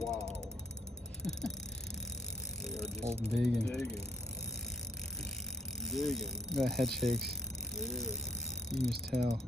Wow. they are just Oh, digging. digging. Digging. That head shakes. Yeah. You can just tell.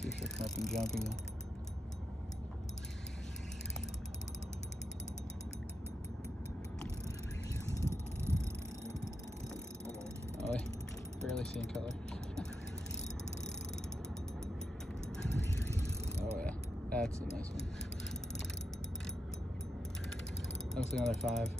See if she'll come up and jump again. Oh, barely seeing color. oh yeah, that's a nice one. That's another five.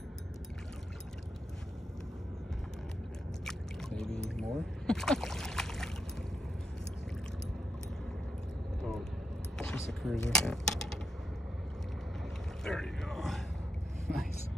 Maybe more? oh. It's just a cruiser. There you go. nice.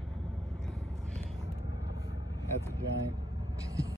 That's a giant.